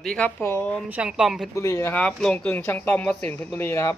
วัสดีครับผมช่างต้อมเพชรบุรีนะครับโรงกลึงช่างต้อมวัดสินเพชรบุรีนะครับ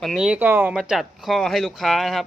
วันนี้ก็มาจัดข้อให้ลูกค้านะครับ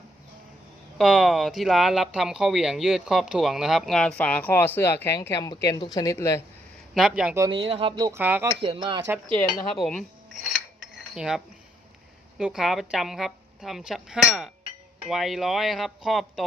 ก็ที่ร้านรับทำข้อเหวี่ยงยืดครอบถ่วงนะครับ งานฝาข้อเสื้อแข้งแคมเปอร์เกนทุกชนิดเลยนะครับอย่างตัวนี้นะครับ ลูกค้าก็เขียนมาชัดเจนนะครับผมนี่ครับ ลูกค้าประจำครับทำชักห้าวัยร้อยครับ ครอบโต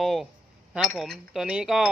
นะครับผมตัวนี้ก็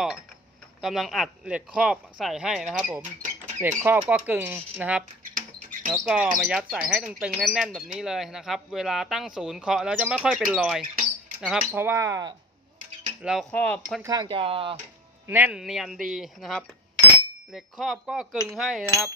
กำลังอัดเหล็กครอบใส่ให้นะครับผม เหล็กครอบก็กึ่งนะครับ แล้วก็มายัดใส่ให้ตึงๆแน่น ๆ แบบนี้เลยนะครับ เวลาตั้งศูนย์เคาะแล้วจะไม่ค่อยเป็นรอยนะครับ เพราะว่าเราครอบค่อนข้างจะแน่นเนียนดีนะครับ เหล็กครอบก็กึ่งให้นะครับ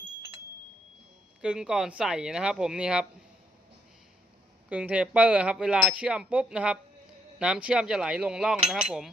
กึ่งก่อนใส่นะครับ ผมนี่ครับ กึ่งเทปเปอร์ครับ เวลาเชื่อมปุ๊บนะครับ น้ำเชื่อมจะไหลลงร่องนะครับ ผม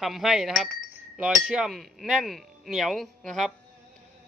ทำให้นะครับ รอยเชื่อมแน่นเหนียวนะครับ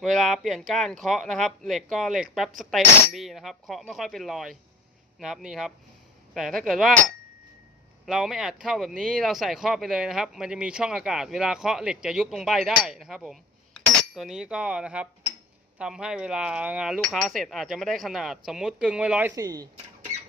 เวลาเปลี่ยนก้านเคาะนะครับ เหล็กก็เหล็กแป๊บสเต็อย่างดีนะครับ เคาะไม่ค่อยเป็นรอยนะครับนี่ครับ แต่ถ้าเกิดว่า เราไม่อัดเข้าแบบนี้เราใส่ข้อบไปเลยนะครับ มันจะมีช่องอากาศ เวลาเคาะเหล็กจะยุบลงไปได้นะครับผมตัวนี้ก็นะครับทำให้เวลางานลูกค้าเสร็จอาจจะไม่ได้ขนาดสมมุติกึ่งไว้ร้อยสี่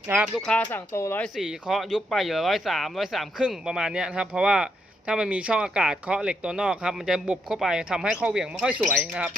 นะครับลูกค้าสั่งโตร้อยสี่เคาะยุบไปอยู่ร้อยสามร้อยสามครึ่งประมาณนี้นะครับ เพราะว่าถ้ามันมีช่องอากาศเคาะเหล็กตัวนอกครับมันจะบุบเข้าไปทำให้ข้อเหวี่ยงไม่ค่อยสวยนะครับ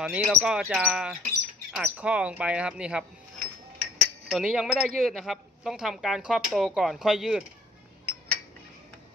ตอนนี้เราก็จะอัดข้อลงไปนะครับนี่ครับ ตัวนี้ยังไม่ได้ยืดนะครับ ต้องทำการครอบโตก่อนค่อยยืด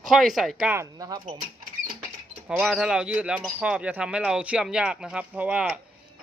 ค่อยใส่ก้านนะครับ ผม เพราะว่าถ้าเรายืดแล้วมาครอบจะทำให้เราเชื่อมยากนะครับ เพราะว่า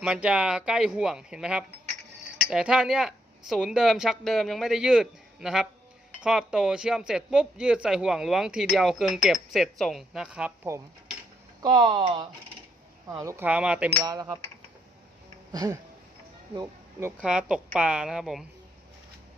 มันจะใกล้ห่วงเห็นไหมครับ แต่ถ้าเนี้ยศูนย์เดิมชักเดิมยังไม่ได้ยืดนะครับ ครอบโตเชื่อมเสร็จปุ๊บยืดใส่ห่วงล้วงทีเดียวเกิงเก็บเสร็จส่งนะครับ ผม ก็ ลูกค้ามาเต็มร้านแล้วครับ ลูกลูกค้าตกปลานะครับผม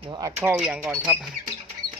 เดี๋ยวอัดข้อเหวี่ยงก่อนครับ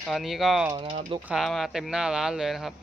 ตอนนี้ก็นะครับลูกค้ามาเต็มหน้าร้านเลยนะครับ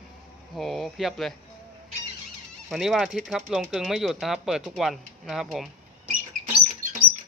โหเพียบเลย วันนี้วันอาทิตย์ครับลงกึงไม่หยุดนะครับ เปิดทุกวันนะครับผม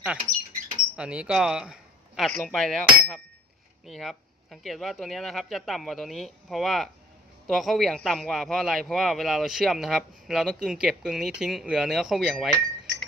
อะ ตอนนี้ก็อัดลงไปแล้วนะครับ นี่ครับ สังเกตว่าตัวนี้นะครับ จะต่ำกว่าตัวนี้ เพราะว่า ตัวข้อเหวี่ยงต่ำกว่าเพราะอะไร เพราะว่าเวลาเราเชื่อมนะครับ เราต้องกึงเก็บกึงนี้ทิ้งเหลือเนื้อข้อเหวี่ยงไว้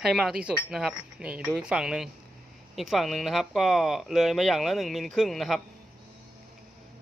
ให้มากที่สุดนะครับ นี่ดูอีกฝั่งหนึ่งอีกฝั่งหนึ่งนะครับ ก็เลยมาอย่างละหนึ่งมิลครึ่งนะครับ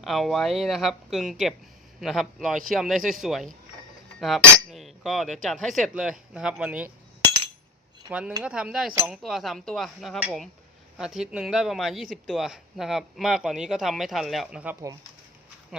เอาไว้นะครับกึงเก็บนะครับ รอยเชื่อมได้สวยๆนะครับ นี่ก็เดี๋ยวจัดให้เสร็จเลยนะครับ วันนี้ วันหนึ่งก็ทำได้สองตัวสามตัวนะครับ ผมอาทิตย์หนึ่งได้ประมาณ 20 ตัวนะครับ มากกว่านี้ก็ทำไม่ทันแล้วนะครับ ผม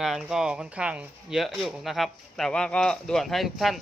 งานก็ค่อนข้างเยอะอยู่นะครับ แต่ว่าก็ด่วนให้ทุกท่าน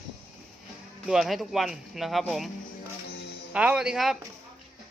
ด่วนให้ทุกวันนะครับผมเอาสวัสดีครับ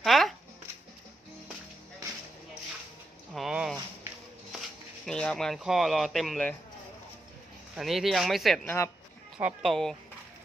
ฮะอ๋อนี่ครับงานข้อรอเต็มเลย อันนี้ที่ยังไม่เสร็จนะครับ ครอบโต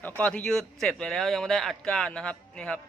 แล้วก็ที่ยืดเสร็จไปแล้วยังไม่ได้อัดก้านนะครับนี่ครับ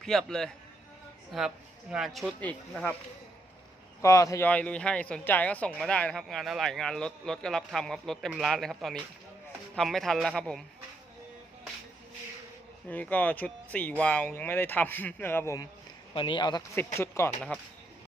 เพียบเลยนะครับ งานชุดอีกนะครับ ก็ทยอยลุยให้สนใจก็ส่งมาได้นะครับ งานอะไหล่งานรถรถก็รับทำครับรถเต็มร้านเลยครับตอนนี้ทำไม่ทันแล้วครับผมนี่ก็ชุดสี่วาล์วยังไม่ได้ทำนะครับผม วันนี้เอาสักสิบชุดก่อนนะครับ